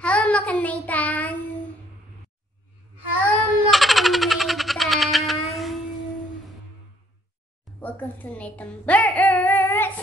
Hello mga Nathan. Hello mga Nathan. Welcome to Nathan-Verse.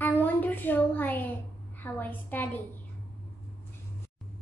I want to show how I, how I study.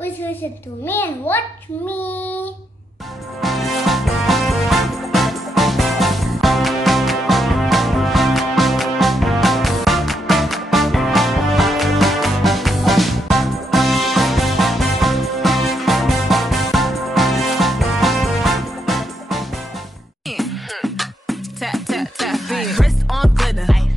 Please listen to me and watch me.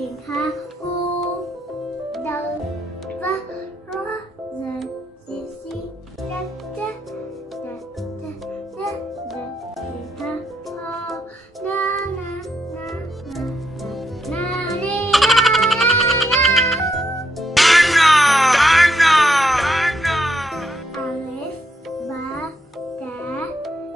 สินค้าอู้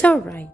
It's alright.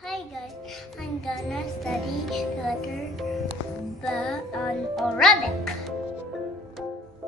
Hi guys, I'm gonna study letter B on Arabic.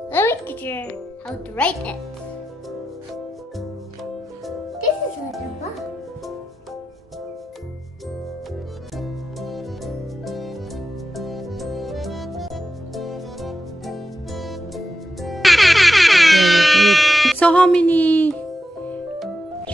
Let me teach you how to write it.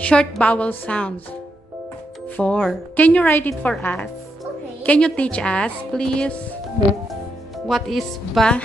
Short vowel sounds? Four. Can you write it for us? Okay. Can you teach us, please? What is ba?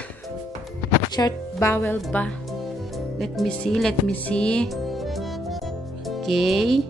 Short vowel ba? Let me see, let me see. Okay.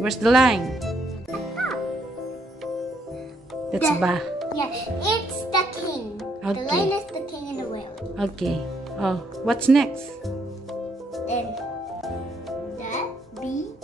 Where's the line? That's The- ba. Yeah, it's the king. The Okay. lion is the king and the whale. Okay. Oh, what's next?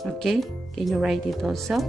Okay. Can you write it also?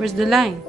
Where's the line?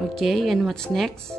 Okay, and what's next?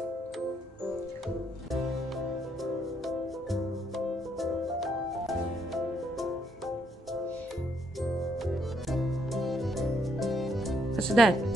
What's that?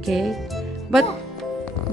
Okay. But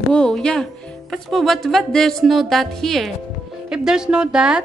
whoa, yeah. But what what there's no dot here. If there's no dot,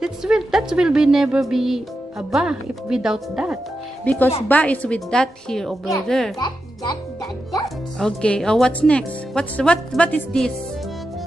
that's will that will be never be a ba if without that. Because Yeah. ba is with that here over Yeah, there. that that that that. Okay. Oh, what's next? What's what what is this?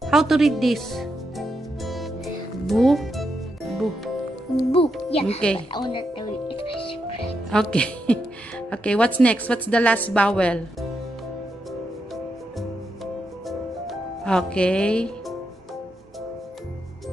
How to read this? Boo. Boo. Boo. Yeah. Okay. I wanna tell you it's my secret. Okay. okay, what's next? What's the last vowel? Okay.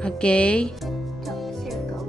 Okay. Circle.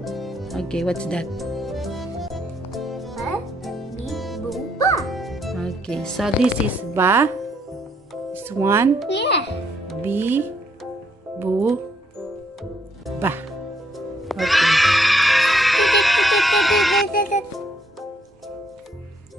Okay, what's that? Ba. Okay, so this is ba. This one. Yeah. B. Bu. Ba. Okay.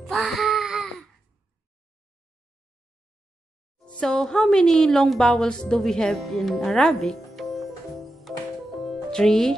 Ba. So, how many long vowels do we have in Arabic? Three.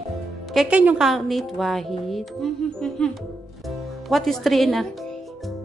Kaya can you count it, Wahid? What is three in a...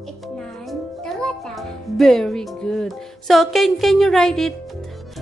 Itnan, talata. Very good. So, can can you write it?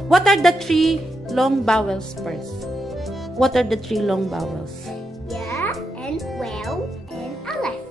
What are the three long vowels first? what are the three long vowels? Yeah, and well, and aleph.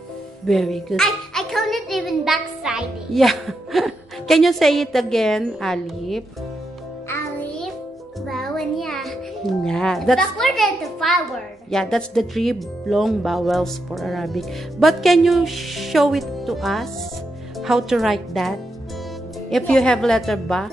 Very good. I, I counted even backsliding. Yeah. Can you say it again, Alif? Aleph, well, and yeah. Yeah, that's Backward and the forward. yeah, that's the three long vowels for Arabic. But can you show it to us how to write that? If you have letter ba.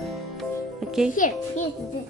Okay? Here, here's this.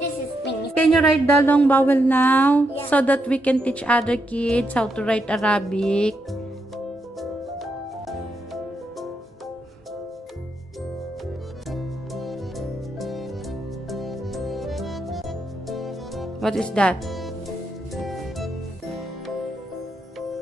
This is things. Can you write the long vowel now Yeah. so that we can teach other kids how to write Arabic? What is that?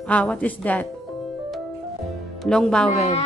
Ah, what is that? Long vowel.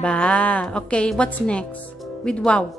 Ba. Okay, what's next? With wow.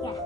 Yeah.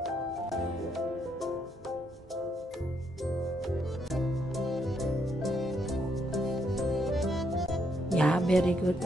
Yeah, very good.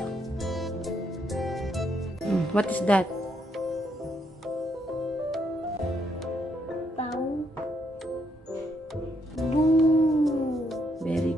Mm, what is that?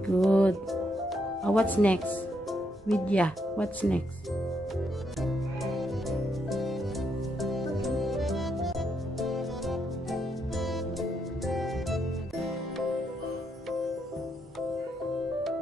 Good. Oh, what's next? Vidya, what's next?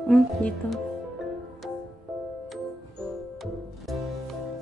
Hmm, dito.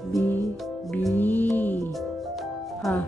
B, B. Ah.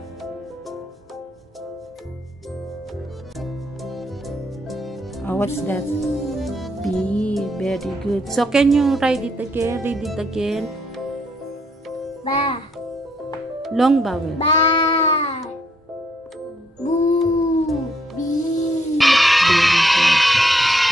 Oh, what's that? B. Very good. So, can you write it again? Read it again. Ba. Long vowel. Ba.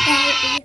Very good.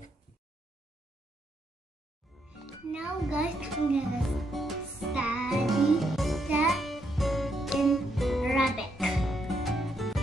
Now, guys, I'm gonna study that in Arabic.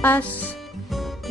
As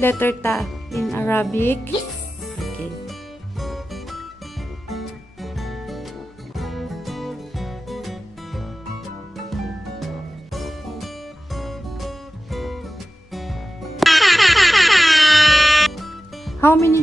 letter ta in Arabic. Yes.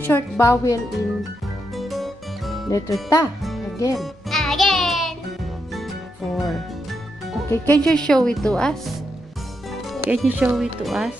Short vowel in letter ta? Again. Again. Four. Okay, can you show it to us? Can you show it to us?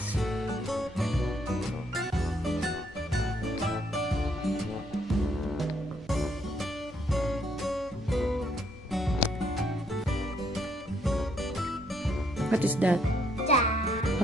What is that? Da.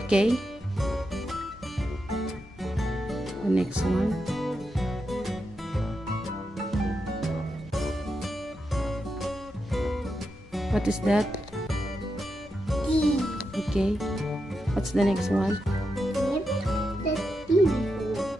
Okay. What is that? D. Okay. What's the next one? Never the D before.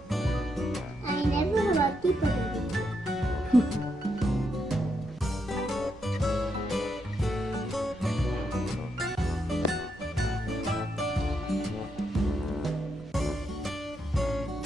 I never heard about D before.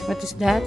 What is that?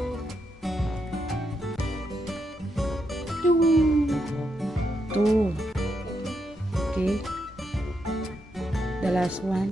Two. Two. Okay. The last one.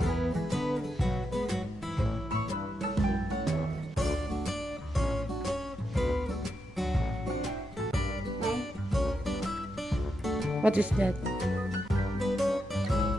What is that?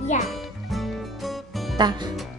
Yeah. Ta.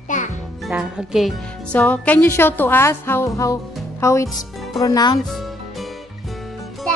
Da. Ta. Okay. So, can you show to us how how how it's pronounced?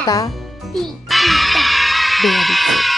Ta. D. Very good.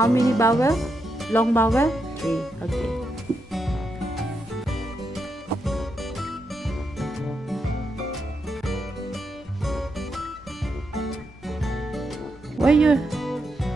How many vowel? Long vowel? Three. Okay. Why you?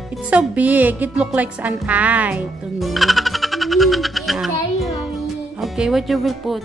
It's so big. It look like an eye to me. Mommy. Okay, what you will put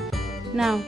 now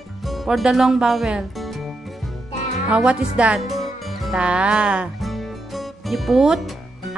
for the long vowel? Uh, what is that? Ta. You put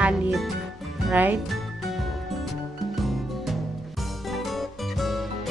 alif, right?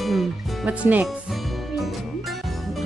Hmm. What's next?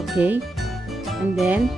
Okay. And then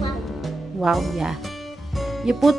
Wow. wow, yeah. You put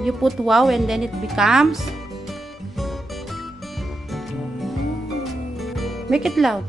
you put wow and then it becomes Make it loud.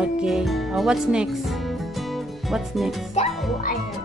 Okay. Oh, what's next? What's next? That one.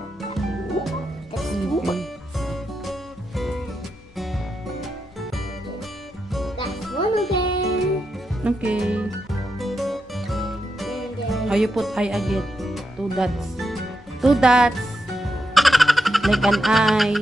You put eye again? Two dots. Two dots. Like an eye.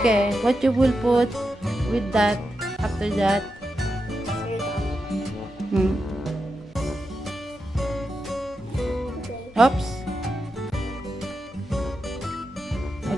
Okay. What you will put with that after that? Hmm. Oops.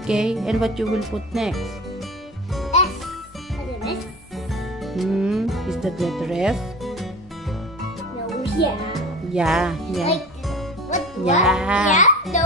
Okay. And what you will put next? S. Hmm. Is that letter dress No, yeah. Yeah. Yeah. Like what? what? Yeah. Yeah. No.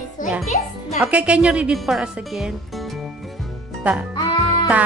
It's like Yeah. this. No. Okay. Can you read it for us again? Ta. Ah. Ta.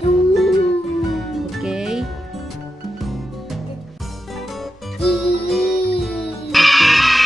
Two. Okay.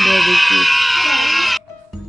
Very good.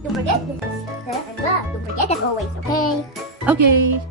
Don't forget this is the Don't forget as always, okay? Okay.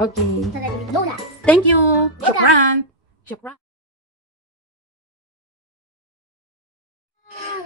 Okay. so that you know that. Thank you. Shukran. Shukran.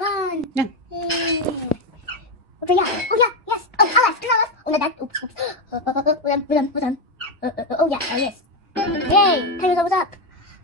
One. Yan. Okay, yeah. Oh, yeah. Yes. Oh, alas. Turn alas. Oh, no, that. Oops. Oops. Uh, uh, uh, hold on. Hold on. Hold on. Uh, uh, uh, oh, yeah. Oh, yes. Yay. Tell us what's up.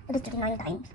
That is 39 times.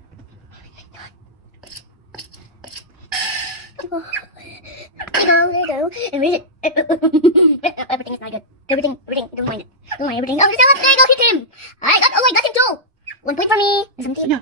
Oh, there you go. And read it. everything is not good. Everything, everything. Don't mind it. Don't mind everything. Oh, there's Alice. There you go. Hit him. I got. Oh, I got him too. One point for me. Something. Yeah.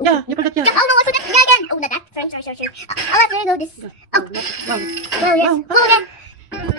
Yeah. You forgot Yeah, oh no, I forgot. Yeah, again. Oh, not that. Sorry, sorry, sorry, sorry. Uh, there you go. This. Oh, Wow. well, yes. Wow. Oh, again.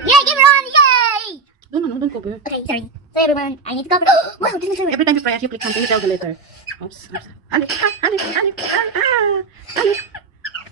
Yay, game on. Yay. No, no, no, don't cover. Okay, sorry. So everyone, I need to cover. wow, this is Every time you press, you click something, you tell the letter. Oops, oops. Alif, ah, alif, alif, ah, ah, alif,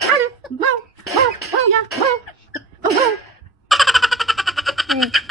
alif, wow, wow, wow, yeah, wow, oh, wow.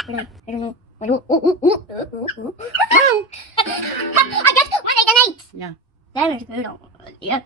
I don't know. Wait, ooh, ooh, ooh, ooh, ooh, ooh. Wow. I got one eight and eight. Yeah. That is good. Yeah.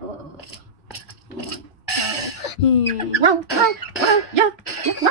Hmm. Wow, wow, wow, yeah, yeah, wow,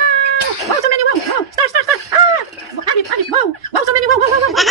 wow, so many wow, wow, start, start, start, ah, alif, alif, wow, wow, so many wow, wow, wow, wow, wow,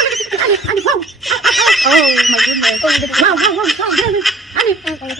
alif, alif, alif, wow, ah, ah, ah. oh my goodness, wow, wow, wow, wow, alif, alif, alif,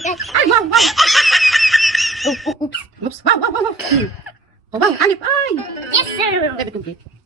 wow, wow, oh, oh, oops, oops, wow, wow, wow, wow, hmm. oh, wow, alif, ay, Yes, sir. let me complete.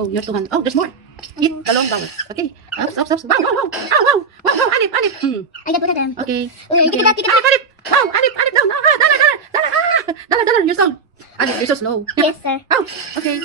Oh, you have two hands. Oh, there's more. Eat the long vowels. Okay. Ups, ups, ups. Wow, wow, wow. Wow, wow. Wow, wow. Alif, alif. Hmm. I got both of them. Okay. Okay, okay. get it back, get it Alif, alif. Wow, alif, alif. No, no. Ah, dala, dala, dala. Ah, dala, dala. You're slow. Alif, you're so slow. Yes, sir. Oh, okay.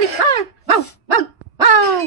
Alif, ah. Wow, wow, wow.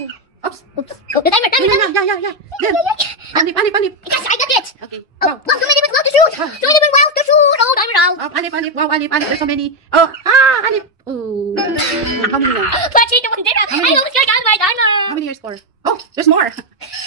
Oops. Oops. Oh, the timer, Yeah, timer, yeah, timer. yeah, yeah, yeah. Yeah. Alif, alif, alif. Yes, I got it. Okay. Oh, Wow. wow, so many different wow to shoot. So many different wow to shoot. Oh, out. Oh, alif, alif. Wow, alif, alif. There's so many. Oh, ah, alif. Oh. How many now? Patchy, the one there. I almost got my timer. How many years score? Oh, there's more.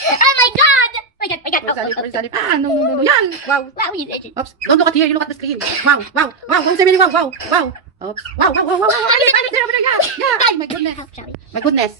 Oh my god! I got, I got. Where's Oh, alif? oh, Where's alif? Ah, no, no, no, no. Yan. Wow. Wow, you did. Oops. Don't look at here. You look at the screen. Wow, wow, wow. Wow, so many wow, wow, wow. Oops. Wow, wow, wow, wow, wow. Alif, alif, there, over there. Yeah, yeah. Ay, my goodness. Oh. My goodness.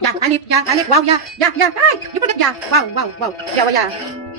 Yeah, alif, yeah, alif. Wow, yeah, yeah, yeah. Ay, you forget, yeah. Wow, wow, wow. Yeah, wow, yeah.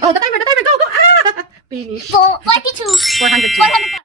Oh, the timer, the timer. Go, go. Ah, finish. Four, 42. 400. 400.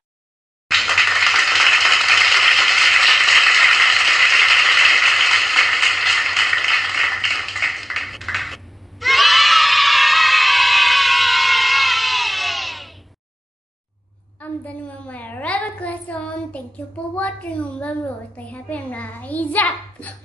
I'm done with my Arabic lesson. Thank you for watching. Remember, stay happy and rise up.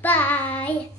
Bye.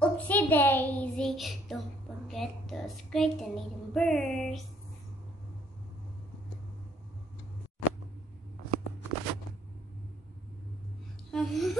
Oopsie daisy. Don't get the scraped and eaten birds. Um.